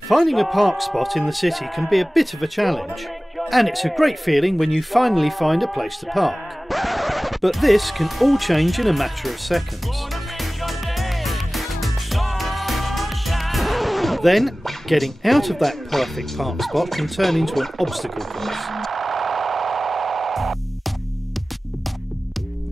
Finding a park spot in the city can be a bit of a challenge, and it's a great feeling when you finally find a place to park. But this can all change in a matter of seconds. Then, getting out of that perfect park spot can turn into an obstacle course.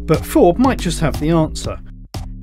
But Ford might just have the answer.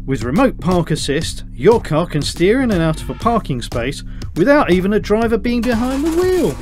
With Remote Park Assist, your car can steer in and out of a parking space without even a driver being behind the wheel.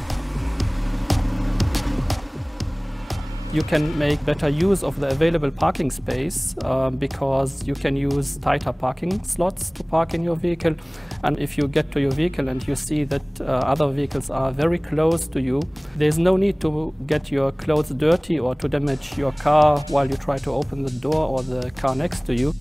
You can make better use of the available parking space uh, because you can use tighter parking slots to park in your vehicle. And if you get to your vehicle and you see that uh, other vehicles are very close to you, there's no need to get your clothes dirty or to damage your car while you try to open the door or the car next to you.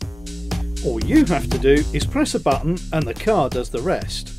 All you have to do is press a button and the car does the rest.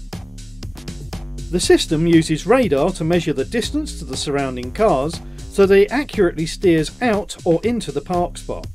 The system uses radar to measure the distance to the surrounding cars so that it accurately steers out or into the park spot.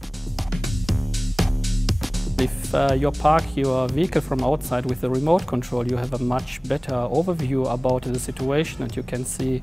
If uh, you park your vehicle from outside with the remote control, you have a much better overview about the situation and you can see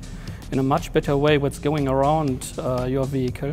in a much better way what's going around uh, your vehicle.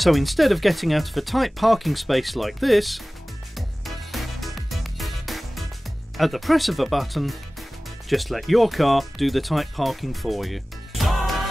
So instead of getting out of a tight parking space like this, at the press of a button, just let your car do the tight parking for you. Sunshine,